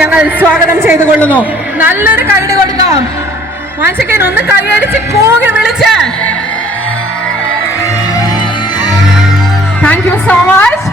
ഞങ്ങൾ സ്വാഗതം ചെയ്തു കൊള്ളുന്നു നല്ലൊരു കൈഡ് കൊടുക്കാം മാൻസിക്കൻ ഒന്ന് കൈയടിച്ച് കൂകി വിളിച്ച്. താങ്ക് യു സോ മച്ച്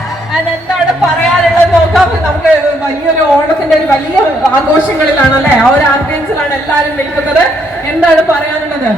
എന്താണ് പറയാനുള്ളത് നോക്കാം. നമുക്ക് വലിയൊരു ഓണത്തിന്റെ ഒരു വലിയ ആഘോഷങ്ങളിലാണ് അല്ലെ? ആ ഒരു ആംബിയൻസിലാണ് എല്ലാവരും നിൽക്കുന്നത്. എന്താണ് പറയാനുള്ളത്?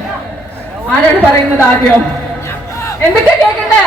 ആരാണ് പറയുന്നത് ആദ്യം? എന്തൊക്കെ കേൾക്കണ്ടേ?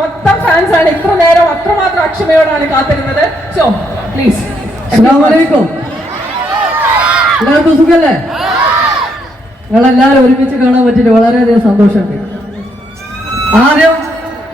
മൊത്തം ഫാൻസ് ആണ്. ഇത്ര നേരം അത്രമാത്രം അക്ഷമയോടാണ് കാത്തിരുന്നത്. സോ പ്ലീസ് എല്ലാവർക്കും സുഖല്ലേ? നിങ്ങളെല്ലാവരും ഒരുമിച്ച് കാണാൻ പറ്റിയിട്ട് വളരെയധികം സന്തോഷമുണ്ട്. ആദ്യം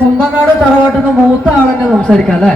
കുമ്പങ്ങാട് തറവാട്ടുന്ന മൂത്ത ആളെന്നെ സംസാരിക്കാം അല്ലേ?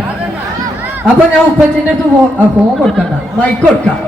അപ്പൊ ഞാൻ ഉപ്പച്ചിന്റെ അടുത്ത് ഫോൺ കൊടുക്കണ്ട. മൈക്ക് കൊടുക്കാം.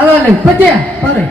അതല്ലേ ഉപ്പച്ചിയാ പറയേ.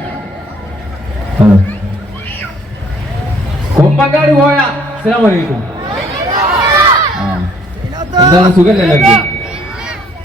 കുമ്പങ്ങാട് പോയ. അസ്സലാമലൈക്കും. എന്താണ് സുഖല്ലേ എല്ലാവർക്കും?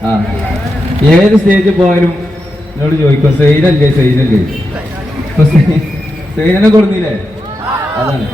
ആ. ഏത് സ്റ്റേജിൽ പോയാലും എന്നോട് ചോദിക്കും സെയിലല്ലേ സെയിലല്ലേ ഇപ്പൊ സെയി- സെയിലിനെ കൊടുന്നില്ലേ അതാണ്.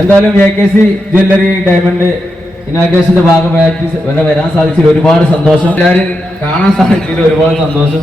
എന്തായാലും A K C jewellery diamond ഇനാഗ്രേഷന്റെ ഭാഗമായിട്ട് വരെ വരാൻ സാധിച്ചതിൽ ഒരുപാട് സന്തോഷം. എല്ലാവരും കാണാൻ സാധിച്ചതിൽ ഒരുപാട് സന്തോഷം.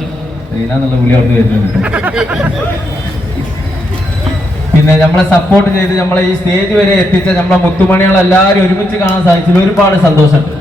സെയിലാന്നുള്ള പുള്ളി അവിടെ വരുന്നുണ്ട്. പിന്നെ നമ്മളെ സപ്പോർട്ട് ചെയ്ത് നമ്മളെ ഈ സ്റ്റേജ് വരെ എത്തിച്ച നമ്മളെ മുത്തുമണികൾ എല്ലാവരും ഒരുമിച്ച് കാണാൻ സാധിച്ചതിൽ ഒരുപാട് സന്തോഷമുണ്ട്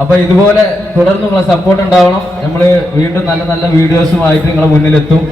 അപ്പൊ ഇതുപോലെ തുടർന്ന് നിങ്ങളെ സപ്പോർട്ട് ഉണ്ടാവണം. നമ്മൾ വീണ്ടും നല്ല നല്ല വീഡിയോസുമായിട്ട് നിങ്ങളെ മുന്നിലെത്തും.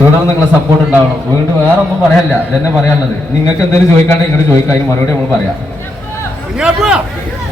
തുടർന്ന് നിങ്ങളെ സപ്പോർട്ട് ഉണ്ടാവണം. വീണ്ടും വേറെ ഒന്നും പറയാനില്ല ഇതന്നെ പറയാനുള്ളത്. നിങ്ങൾക്ക് എന്തെങ്കിലും ചോദിക്കാണ്ട് ഇങ്ങോട്ട് ചോദിക്കാം. അതിന് മറുപടി നമ്മൾ പറയാം.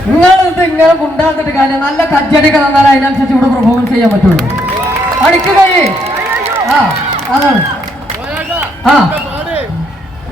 നിങ്ങളിത് ഇങ്ങനെ ഉണ്ടാക്കിട്ട് കാര്യം നല്ല കച്ചടികൾ എന്നാലും അതിനനുസരിച്ച് ഇവിടെ പെർഫോമൻസ് ചെയ്യാൻ പറ്റുള്ളൂ. അടിക്കുക ആ അതാണ്. ആ.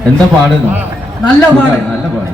എന്താ പാടുന്നു നല്ല പാട്. നല്ല പാട്.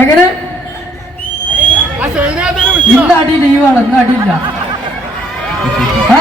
എങ്ങനെ? ഇന്ന് അടി ലീവാണ് ഇന്ന് അടിയില്ല. പാട്ടുപാടെ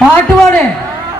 പാട്ട് പാടേ.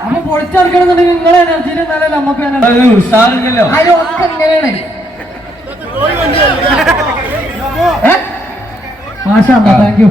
അപ്പൊ പൊളിച്ചെടുക്കണമെന്നുണ്ടെങ്കിൽ നിങ്ങളെ എനർജിയിൽ നല്ല നമുക്ക് അതിലൊക്കെ ഇങ്ങനെയാണ്? മാഷാ താങ്ക് യു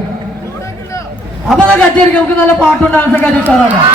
അപ്പൊ കച്ചേരിക്ക് നമുക്ക് നല്ല പാട്ടും ആയിട്ട് ഉഷാറാക്കാം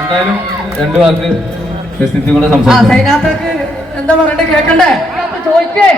എന്തായാലും രണ്ട് വാക്ക് സംസാരിക്കാം. സൈനാത്തേക്ക് എന്താ പറയണ്ടേ? കേക്കണ്ടേ? ചോദിക്കേ.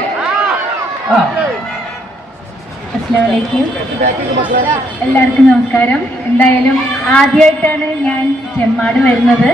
എല്ലാവർക്കും നമസ്കാരം. എന്തായാലും ആദ്യമായിട്ടാണ് ഞാൻ ചെമ്മാട് വരുന്നത്.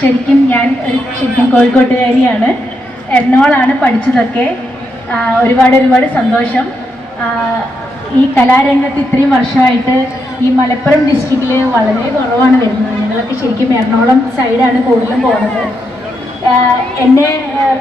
ശരിക്കും ഞാൻ ഒരു ശരിക്കും കോഴിക്കോട്ടുകാരിയാണ്. എറണാകുളമാണ് പഠിച്ചതൊക്കെ. ഒരുപാട് ഒരുപാട് സന്തോഷം. ഈ കലാരംഗത്ത് ഇത്രയും വർഷമായിട്ട് ഈ മലപ്പുറം ഡിസ്ട്രിക്റ്റിൽ വളരെ കുറവാണ് വരുന്നത്. നിങ്ങളൊക്കെ ശരിക്കും എറണാകുളം സൈഡാണ് കൂടുതലും പോകുന്നത്. എന്നെ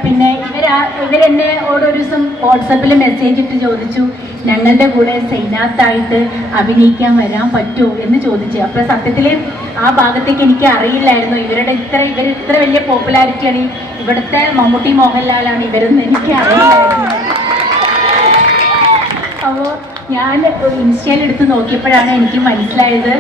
പിന്നെ ഇവരാ ഇവരെന്നെ ഓരോ ദിവസം വാട്സപ്പിൽ മെസ്സേജ് ഇട്ട് ചോദിച്ചു ഞങ്ങളുടെ കൂടെ സൈനാത്തായിട്ട് അഭിനയിക്കാൻ വരാൻ പറ്റുമോ എന്ന് ചോദിച്ചു. അപ്പോൾ സത്യത്തിൽ ആ ഭാഗത്തേക്ക് എനിക്ക് അറിയില്ലായിരുന്നു. ഇവരുടെ ഇത്ര ഇവർ ഇത്ര വലിയ പോപ്പുലാരിറ്റിയാണ് ഇവിടുത്തെ മമ്മൂട്ടി മോഹൻലാലാണ് ഇവരെന്ന് എനിക്ക് അറിയില്ലായിരുന്നു. അപ്പോൾ ഞാൻ ഇൻസ്റ്റയിൽ എടുത്ത് നോക്കിയപ്പോഴാണ് എനിക്ക് മനസ്സിലായത്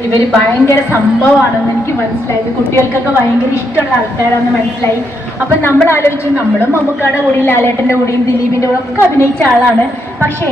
ഇവർ ഭയങ്കര സംഭവമാണെന്ന് എനിക്ക് മനസ്സിലായത്. കുട്ടികൾക്കൊക്കെ ഭയങ്കര ഇഷ്ടമുള്ള ആൾക്കാരാണെന്ന് മനസ്സിലായി. അപ്പം നമ്മൾ ആലോചിച്ചു നമ്മളും മമ്മൂക്കാടെ കൂടെയും ലാലേട്ടന്റെ കൂടെയും ദിലീപിന്റെ കൂടെ ഒക്കെ അഭിനയിച്ച ആളാണ്. പക്ഷേ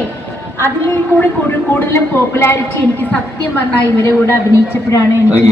അതിൽ കൂടി കൂടു- കൂടുതലും പോപ്പുലാരിറ്റി എനിക്ക് സത്യം പറഞ്ഞാൽ ഇവരെ കൂടെ അഭിനയിച്ചപ്പോഴാണ് എനിക്ക്.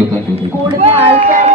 കൂടുതൽ ആൾക്കാർ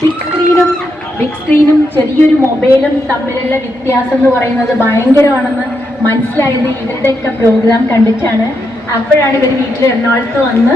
ബിഗ് സ്ക്രീനും ബിഗ് സ്ക്രീനും ചെറിയൊരു മൊബൈലും തമ്മിലുള്ള വ്യത്യാസം എന്ന് പറയുന്നത് ഭയങ്കരമാണെന്ന് മനസ്സിലായത് ഇവരുടെയൊക്കെ പ്രോഗ്രാം കണ്ടിട്ടാണ്. അപ്പോഴാണ് ഇവർ വീട്ടിൽ എറണാകുളത്ത് വന്ന്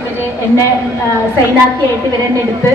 ഇവർ എന്നെ സൈനാക്കിയായിട്ട് ഇവരെന്നെ എടുത്ത്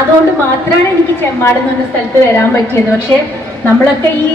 അതുകൊണ്ട് മാത്രമാണ് എനിക്ക് ചെമ്മാട് എന്ന് പറഞ്ഞ സ്ഥലത്ത് വരാൻ പറ്റിയത്. പക്ഷേ നമ്മളൊക്കെ ഈ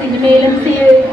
സിനിമയിലും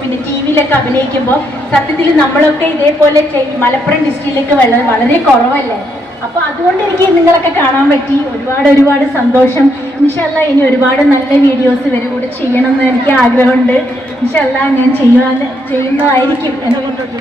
പിന്നെ ടി വിയിലൊക്കെ അഭിനയിക്കുമ്പോൾ സത്യത്തിൽ നമ്മളൊക്കെ ഇതേപോലെ മലപ്പുറം ഡിസ്ട്രിക്റ്റിലേക്ക് വളരെ കുറവല്ലേ? അപ്പൊ അതുകൊണ്ട് എനിക്ക് നിങ്ങളൊക്കെ കാണാൻ പറ്റി. ഒരുപാട് ഒരുപാട് സന്തോഷം. ഇൻഷല്ല ഇനി ഒരുപാട് നല്ല വീഡിയോസ് വരും കൂടെ ചെയ്യണം എന്ന് എനിക്ക് ആഗ്രഹമുണ്ട്. ഇൻഷല്ല ഞാൻ ചെയ്യാൻ ചെയ്യുന്നതായിരിക്കും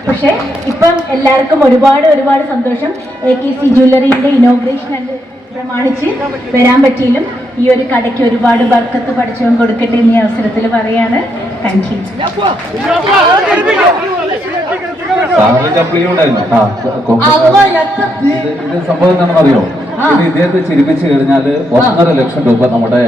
പക്ഷേ ഇപ്പം എല്ലാവർക്കും ഒരുപാട് ഒരുപാട് സന്തോഷം. എ കെ സി ജ്വല്ലറിന്റെ ഇനോഗ്രേഷൻ പ്രമാണിച്ച് വരാൻ പറ്റിയിലും ഈ ഒരു കടയ്ക്ക് ഒരുപാട് ബർക്കത്ത് പഠിച്ചവൻ കൊടുക്കട്ടെ എന്നീ അവസരത്തിൽ പറയാണ്. താങ്ക് യു സാറിന് ചപ്പിളിയും ഉണ്ടായിരുന്നു ആ, കൊമ്പ് അല്ല എത്ര ഇത് ഇത് സംഭവം എന്താണെന്ന് അറിയോ. ഇത് ഇദ്ദേഹത്തെ ചിരിപ്പിച്ചു കഴിഞ്ഞാൽ ഒന്നര ലക്ഷം രൂപ നമ്മുടെ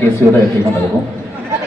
കെ സിയുടെ എത്തിക്കാൻ നൽകും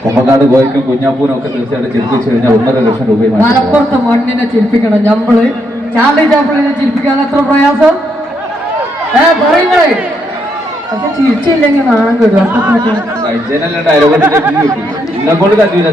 കുമ്പക്കാട് ഗോയ്ക്കും കുഞ്ഞാപ്പൂനും ഒക്കെ തീർച്ചയായിട്ടും ചിരിപ്പിച്ചു കഴിഞ്ഞാൽ ഒന്നര ലക്ഷം രൂപയും മലപ്പുറത്തെ മണ്ണിനെ ചിരിപ്പിക്കണം നമ്മൾ ചാർലി ചാപ്പിളിനെ ചിരിപ്പിക്കാൻ എത്ര പ്രയാസം? ഏ പറയുന്നേ. പക്ഷെ ചിരിച്ചില്ലെങ്കിൽ നാണം ഡയലോഗ് കൊണ്ട് കത്തില്ല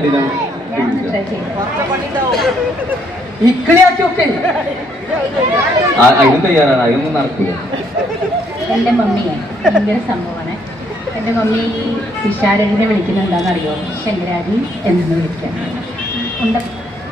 ദിനം ട്രൈ ചെയ്യാം ഇക്കിളിയാക്കി ഒക്കെ അതിനും തയ്യാറാണ്. അതിനൊന്നും നടക്കില്ല എന്റെ മമ്മിയെ ഭയങ്കര സംഭവമാണ്. എന്റെ മമ്മി തുഷാരടിനെ വിളിക്കുന്നുണ്ടാന്ന് അറിയോ ശങ്കരാടി എന്ന് വിളിക്കാൻ. ഉണ്ട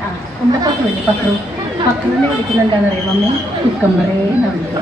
ആ പക്രു പക്രുവിനെ വിളിക്കുന്നുണ്ടാന്ന് അറിയോ മമ്മി? കുക്കമ്പറേ എന്ന് വിളിക്കും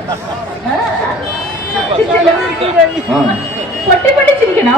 പൊട്ടി പൊട്ടി ചിരിക്കണോ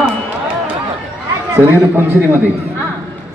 ചെറിയൊരു പുഞ്ചിരി മതി.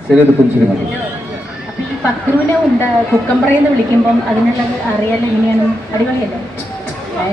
ചെറിയൊരു പുഞ്ചിരി മതി. പക്രുവിനെ ഉണ്ട് കുക്കമ്പറയെന്ന് വിളിക്കുമ്പം അതിനുള്ളത് അറിയാലോ എങ്ങനെയാണ്? അടിപൊളിയല്ലേ?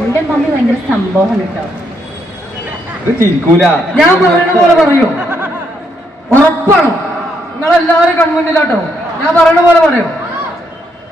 എന്റെ മമ്മി ഭയങ്കര സംഭവമാണ് കേട്ടോ. ഇത് ചിരിക്കൂല. ഞാൻ പറയുന്ന പോലെ പറയൂ. ഉറപ്പാണോ? നിങ്ങളെല്ലാവരും കൺമുന്നിലാട്ടോ. ഞാൻ പറയുന്ന പോലെ പറയൂ.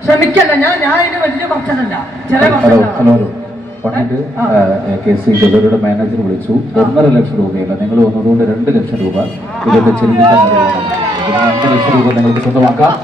ക്ഷമിക്കല്ല ഞാൻ ഞാൻ ഇതിന് വലിയ ഭക്ഷണല്ല ചെറിയ ഹലോ ഭക്ഷണ ഹലോ. കെ സി ഡെലിവറിയുടെ മാനേജർ വിളിച്ചു. ഒന്നര ലക്ഷം രൂപയല്ല. നിങ്ങൾ വന്നതുകൊണ്ട് രണ്ട് ലക്ഷം രൂപ. ഇതൊക്കെ ചെലവിൽ രണ്ട് ലക്ഷം രൂപ നിങ്ങൾക്ക് സ്വന്തമാക്കാം.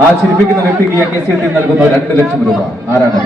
ആ ചിരിപ്പിക്കുന്ന വ്യക്തിക്ക് കെ സി എത്തി നൽകുന്ന രണ്ട് ലക്ഷം രൂപ. ആരാണ്?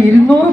ഇരുന്നൂറ്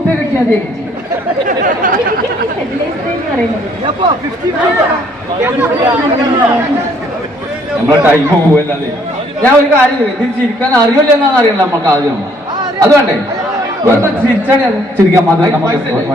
ടൈം ഞാൻ ഒരു കാര്യം ചോദിക്കാം. ഇത് ചിരിക്കാൻ അറിയില്ല എന്നാണ് അറിയണ്ട നമുക്ക് ആദ്യം. അത് വേണ്ടേ?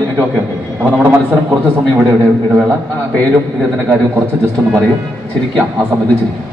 നമുക്ക് ഓക്കെ അപ്പൊ നമ്മുടെ മത്സരം കുറച്ച് സമയം ഇവിടെ ഇവിടെ ഇടവേള. പേരും ഇദ്ദേഹത്തിന്റെ കാര്യവും കുറച്ച് ജസ്റ്റ് ഒന്ന് പറയും. ചിരിക്കാം. ആ സമയത്ത് ചിരിക്കാം.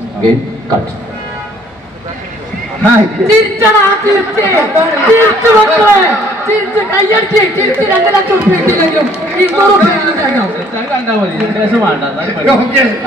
കട്ട്.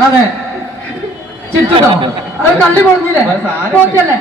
അതെ ചിരിച്ചോ. അത്. തള്ളി പൊളിഞ്ഞില്ലേ? ഓക്കെ അല്ലേ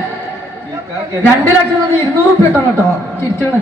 രണ്ട് ലക്ഷം തന്നെ ഇരുന്നൂറ് റുപ്യ കിട്ടണം കേട്ടോ. ചിരിച്ചാണ്.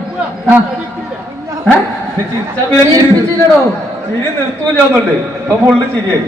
പിന്നെ ചിരി- ചിരിപ്പിച്ചില്ലടോ. ചിരി നിർത്തൂല ഒന്നുണ്ട് ഇപ്പൊ ഫുള്ള് ചിരിയായി.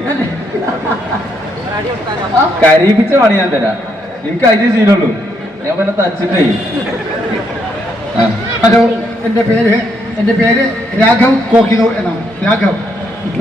കരീപിച്ച പണി ഞാൻ തരാ. എനിക്ക് അതിന് ശീലമുള്ളൂ. ഞാൻ പിന്നെ തച്ചിട്ടേ. ഹലോ എന്റെ പേര് എന്റെ പേര് രാഘവ് കോക്കിനോ എന്നാണ്. രാഘവ്.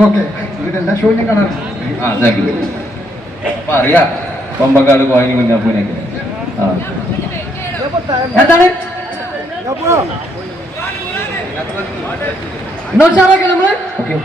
ഓക്കെ. ഇതെല്ലാം ശൂന്യം കാണാറുണ്ട് ആ താങ്ക് യു അപ്പൊ അറിയാം. പമ്പക്കാട് കോയിന് കുഞ്ഞാപ്പൂനൊക്കെ ആ. എന്താണ്? നമ്മൾ? ഓക്കെ.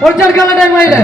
പൊളിച്ചെടുക്കാനുള്ള ടൈം ആയില്ലേ?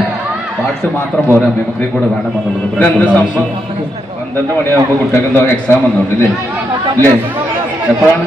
പാട്ട് മാത്രം പോരാ മെമ്മറി കൂടെ വേണമെന്നുള്ളത് പന്ത്രണ്ട് മണിയാകുമ്പോ കുട്ടികൾക്ക് എന്തോ എക്സാം വന്നോണ്ട് ഇല്ലേ? ഇല്ലേ എപ്പോഴാണ്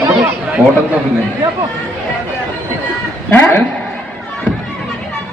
നമ്മുടെ ഫോട്ടോ നോക്കുന്നേ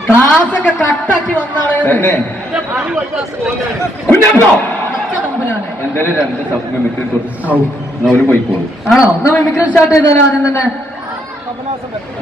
ക്ലാസ് ഒക്കെ കട്ടാക്കി വന്നാണ് തന്നെ. കുഞ്ഞാപ്പോ! എന്തായാലും രണ്ട് സബ് മിനിറ്റ് നോൽ പോയിക്കോളൂ. ആണോ? എന്നാ മിമിക്രി സ്റ്റാർട്ട് ചെയ്താലോ ആദ്യം തന്നെ.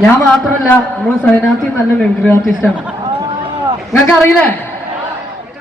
ഞാൻ മാത്രമല്ല നമ്മൾ സൈനാത്തി നല്ല മിമിക്രി ആർട്ടിസ്റ്റ് ആണ്. നിങ്ങൾക്ക് അറിയില്ലേ?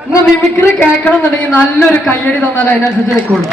ഇന്ന് മിമിക്രി കേൾക്കണം എന്നുണ്ടെങ്കിൽ നല്ലൊരു കയ്യടി തന്നാൽ അതിനനുസരിച്ച് നിൽക്കുള്ളൂ.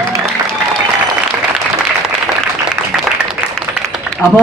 അപ്പോ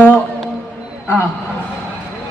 ആ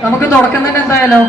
നമുക്ക് തുടക്കം തന്നെ എന്തായാലോ.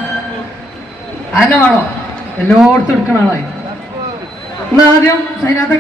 അന്നെ വേണോ എല്ലായിടത്തും എടുക്കണ ആളായി. ഇന്ന് ആദ്യം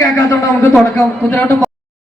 കേൾക്കാത്തോണ്ട് നമുക്ക് തുടക്കം. കുതിരാട്ടം